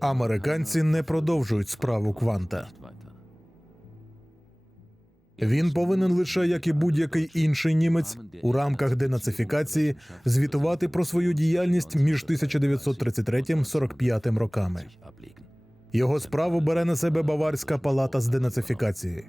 Американці не продовжують справу Кванта. Він повинен лише, як і будь-який інший німець, у рамках денацифікації звітувати про свою діяльність між 1933-45 роками. Його справу бере на себе Баварська палата з денацифікації.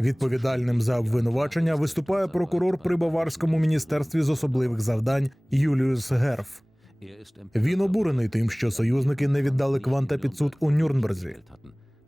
Відповідальним за обвинувачення виступає прокурор при Баварському міністерстві з особливих завдань Юліус Герф. Він обурений тим, що союзники не віддали кванта під суд у Нюрнберзі,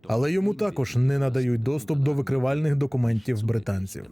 але йому також не надають доступ до викривальних документів британців.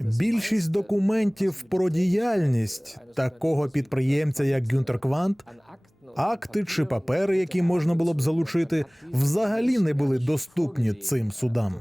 Більшість документів про діяльність такого підприємця, як Гюнтер Квант, акти чи папери, які можна було б залучити, взагалі не були доступні цим судам.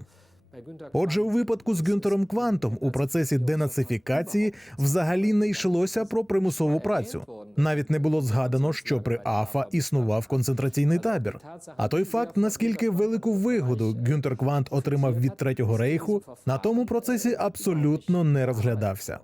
Отже, у випадку з Гюнтером Квантом у процесі денацифікації взагалі не йшлося про примусову працю. Навіть не було згадано, що при АФА існував концентраційний табір. А той факт, наскільки велику вигоду Гюнтер Квант отримав від третього рейху, на тому процесі абсолютно не розглядався.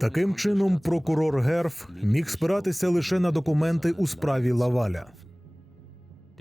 Таким чином, прокурор Герф міг спиратися лише на документи у справі Лаваля.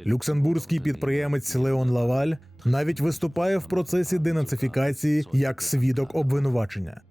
Люксембурзький підприємець Леон Лаваль навіть виступає в процесі денацифікації як свідок обвинувачення.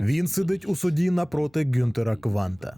Він сидить у суді напроти Гюнтера Кванта.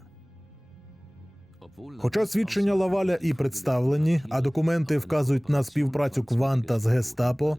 Хоча свідчення Лаваля і представлені, а документи вказують на співпрацю Кванта з Гестапо,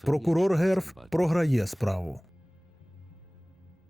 прокурор Герф програє справу.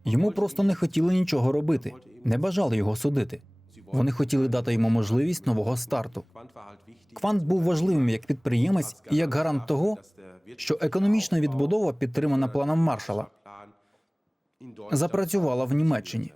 Йому просто не хотіли нічого робити, не бажали його судити. Вони хотіли дати йому можливість нового старту. Квант був важливим як підприємець і як гарант того, що економічна відбудова, підтримана планом Маршала, запрацювала в Німеччині.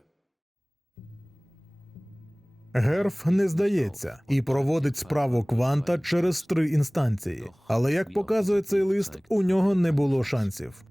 Герф не здається і проводить справу Кванта через три інстанції. Але як показує цей лист, у нього не було шансів.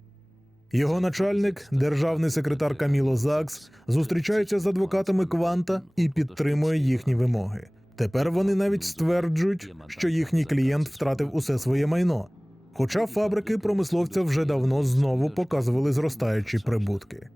Його начальник, державний секретар Каміло Закс, зустрічається з адвокатами Кванта і підтримує їхні вимоги. Тепер вони навіть стверджують, що їхній клієнт втратив усе своє майно. Хоча фабрики промисловця вже давно знову показували зростаючі прибутки.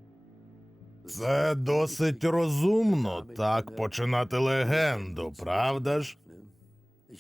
Це досить розумно так починати легенду, правда ж?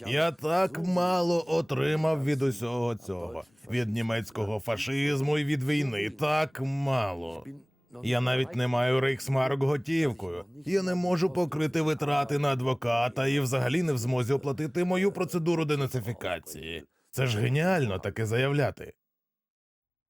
Я так мало отримав від усього цього, від німецького фашизму і від війни. Так мало. Я навіть не маю рейхсмарок готівкою. Я не можу покрити витрати на адвоката і взагалі не в змозі оплатити мою процедуру денацифікації. Це ж геніально таке заявляти.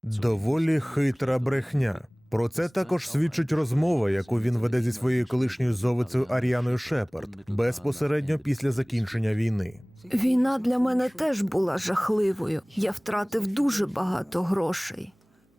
Доволі хитра брехня. Про це також свідчить розмова, яку він веде зі своєю колишньою зовицею Аріаною Шепард безпосередньо після закінчення війни. Війна для мене теж була жахливою. Я втратив дуже багато грошей.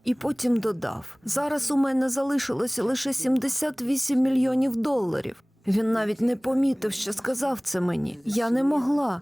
І потім додав: зараз у мене залишилося лише 78 мільйонів доларів. Він навіть не помітив, що сказав це мені. Я не могла.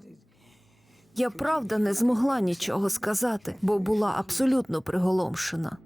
Я правда не змогла нічого сказати, бо була абсолютно приголомшена.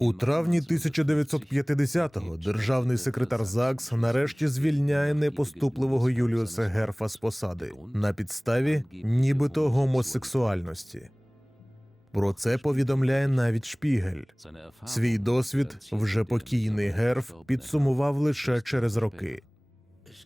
У травні 1950-го державний секретар ЗАГС нарешті звільняє непоступливого Юліуса Герфа з посади на підставі нібито гомосексуальності. Про це повідомляє навіть Шпігель. Свій досвід вже покійний Герф підсумував лише через роки.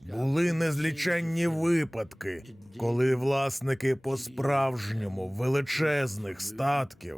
Були незліченні випадки, коли власники по-справжньому величезних статків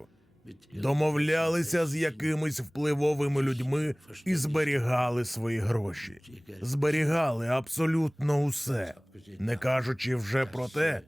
домовлялися з якимись впливовими людьми і зберігали свої гроші. Зберігали абсолютно усе, не кажучи вже про те,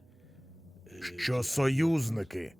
що союзники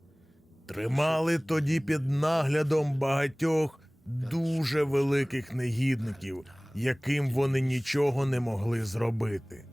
тримали тоді під наглядом багатьох дуже великих негідників, яким вони нічого не могли зробити.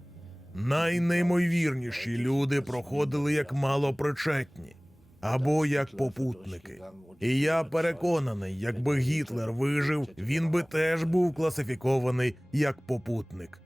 Найнеймовірніші люди проходили як малопричетні або як попутники. І я переконаний, якби Гітлер вижив, він би теж був класифікований як попутник.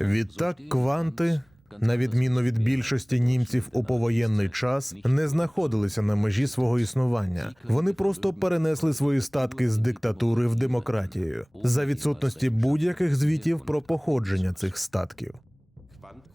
Відтак кванти, на відміну від більшості німців у повоєнний час, не знаходилися на межі свого існування. Вони просто перенесли свої статки з диктатури в демократію за відсутності будь-яких звітів про походження цих статків.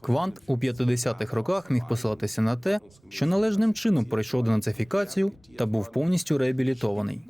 Квант у 50-х роках міг посилатися на те, що належним чином пройшов денацифікацію та був повністю реабілітований.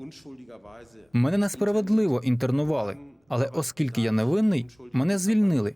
Мене несправедливо інтернували, але оскільки я невинний, мене звільнили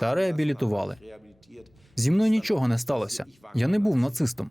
та реабілітували. Зі мною нічого не сталося. Я не був нацистом.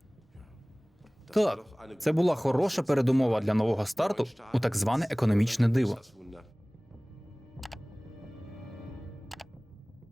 Так, це була хороша передумова для нового старту у так зване економічне диво.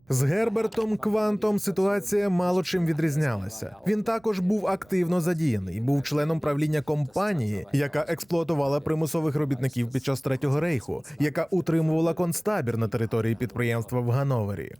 З Гербертом Квантом ситуація мало чим відрізнялася. Він також був активно задіяний, був членом правління компанії, яка експлуатувала примусових робітників під час третього рейху, яка утримувала концтабір на території підприємства в Гановері.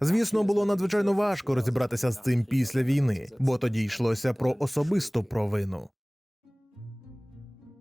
Звісно, було надзвичайно важко розібратися з цим після війни, бо тоді йшлося про особисту провину.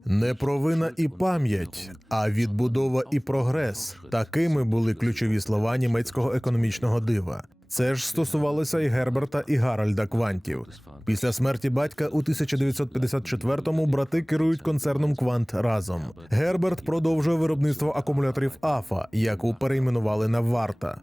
Не провина і пам'ять, а відбудова і прогрес. Такими були ключові слова німецького економічного дива. Це ж стосувалося і Герберта і Гарольда Квантів. Після смерті батька у 1954-му брати керують концерном Квант разом. Герберт продовжує виробництво акумуляторів АФА, яку перейменували на Варта.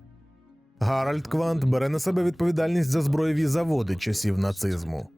Гарольд Квант бере на себе відповідальність за зброєві заводи часів нацизму.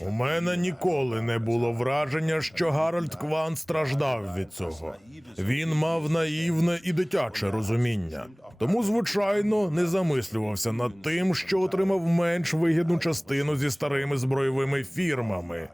У мене ніколи не було враження, що Гарольд Кван страждав від цього. Він мав наївне і дитяче розуміння, тому, звичайно, не замислювався над тим, що отримав менш вигідну частину зі старими збройовими фірмами.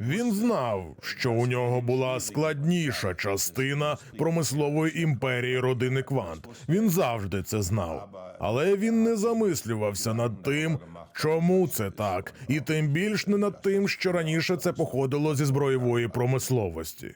Він знав, що у нього була складніша частина промислової імперії родини Квант. Він завжди це знав, але він не замислювався над тим, чому це так, і тим більш не над тим, що раніше це походило зі зброєвої промисловості.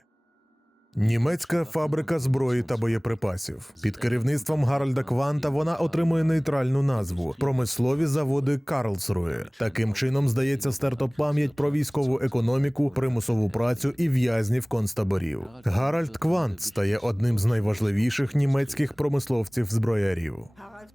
Німецька фабрика зброї та боєприпасів під керівництвом Гарольда Кванта вона отримує нейтральну назву промислові заводи Карлсрує. Таким чином здається стерто пам'ять про військову економіку, примусову працю і в'язнів концтаборів. Гарольд Квант стає одним з найважливіших німецьких промисловців зброярів.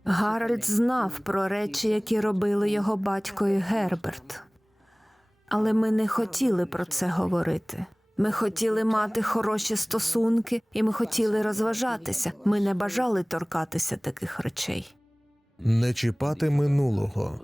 Гарольд знав про речі, які робили його батько і Герберт. Але ми не хотіли про це говорити. Ми хотіли мати хороші стосунки, і ми хотіли розважатися. Ми не бажали торкатися таких речей. Не чіпати минулого.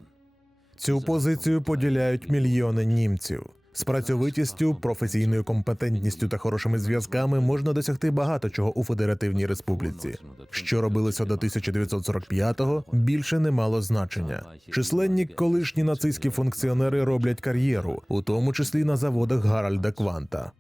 Цю позицію поділяють мільйони німців. З працьовитістю, професійною компетентністю та хорошими зв'язками можна досягти багато чого у федеративній республіці. Що робилося до 1945-го, більше не мало значення. Численні колишні нацистські функціонери роблять кар'єру, у тому числі на заводах Гаральда Кванта.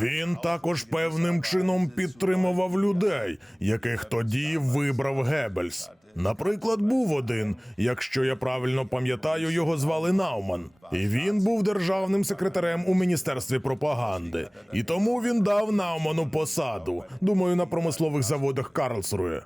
Він також певним чином підтримував людей, яких тоді вибрав Геббельс. Наприклад, був один, якщо я правильно пам'ятаю, його звали Науман, і він був державним секретарем у міністерстві пропаганди. І тому він дав Науману посаду, думаю, на промислових заводах Карлсрує.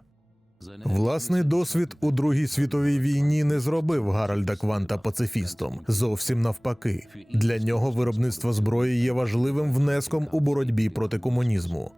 Власний досвід у Другій світовій війні не зробив Гарольда Кванта пацифістом. Зовсім навпаки. Для нього виробництво зброї є важливим внеском у боротьбі проти комунізму.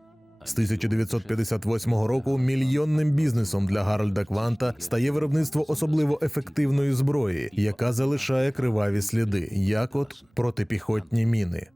З 1958 року мільйонним бізнесом для Гарольда Кванта стає виробництво особливо ефективної зброї, яка залишає криваві сліди, як от протипіхотні міни.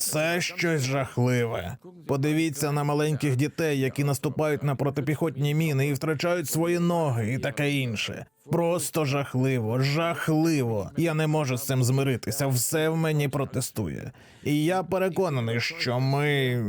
Це щось жахливе. Подивіться на маленьких дітей, які наступають на протипіхотні міни і втрачають свої ноги і таке інше. Просто жахливо, жахливо. Я не можу з цим змиритися. Все в мені протестує. І я переконаний, що ми,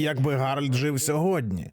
якби Гарольд жив сьогодні.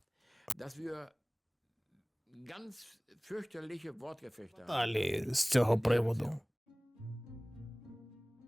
Далі з цього приводу.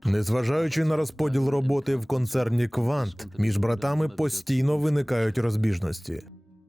Незважаючи на розподіл роботи в концерні Квант, між братами постійно виникають розбіжності.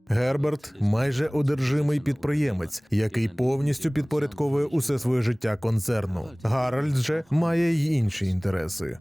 Герберт майже одержимий підприємець, який повністю підпорядковує усе своє життя концерну. Гарольд же має й інші інтереси.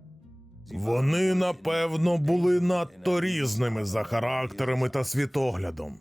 Вони напевно були надто різними за характерами та світоглядом.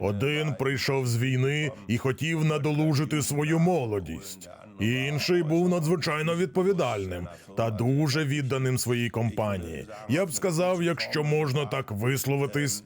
Один прийшов з війни і хотів надолужити свою молодість. Інший був надзвичайно відповідальним та дуже відданим своїй компанії. Я б сказав, якщо можна так висловитись.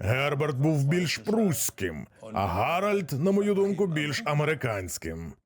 Герберт був більш прусським, а Гаральд, на мою думку, більш американським.